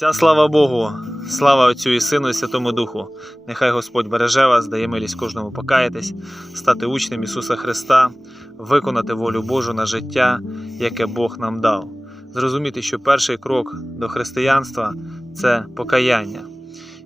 Вся слава Богу, слава Отцю і Сину і Святому Духу. Нехай Господь береже вас, дає милість кожному покаятись, стати учнем Ісуса Христа, виконати волю Божу на життя, яке Бог нам дав. Зрозуміти, що перший крок до християнства це покаяння.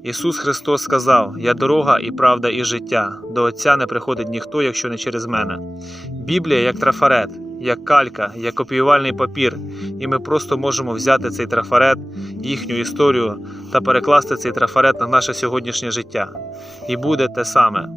Ісус Христос сказав: Я дорога і правда, і життя. До Отця не приходить ніхто, якщо не через мене. Біблія як трафарет, як калька, як копіювальний папір, і ми просто можемо взяти цей трафарет, їхню історію та перекласти цей трафарет на наше сьогоднішнє життя. І буде те саме.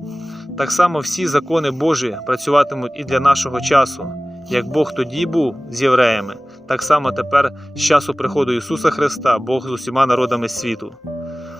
Так само всі закони Божі працюватимуть і для нашого часу. Як Бог тоді був з євреями, так само тепер з часу приходу Ісуса Христа Бог з усіма народами світу.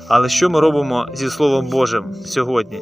Але що ми робимо зі Словом Божим сьогодні?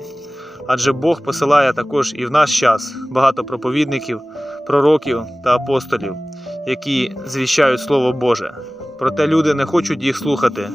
Адже Бог посилає також і в наш час багато проповідників, пророків та апостолів, які звіщають Слово Боже. Проте люди не хочуть їх слухати.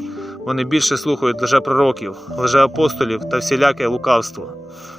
Вони більше слухають лже пророків, лже апостолів та всіляке лукавство,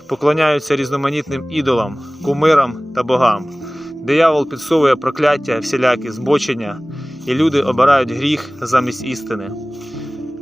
поклоняються різноманітним ідолам, кумирам та богам. Диявол підсовує прокляття, всілякі збочення, і люди обирають гріх замість істини,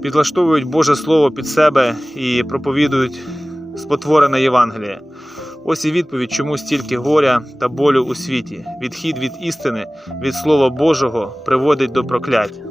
підлаштовують Боже Слово під себе і проповідують спотворене Євангеліє. Ось і відповідь, чому стільки горя та болю у світі. Відхід від істини, від Слова Божого приводить до прокляття.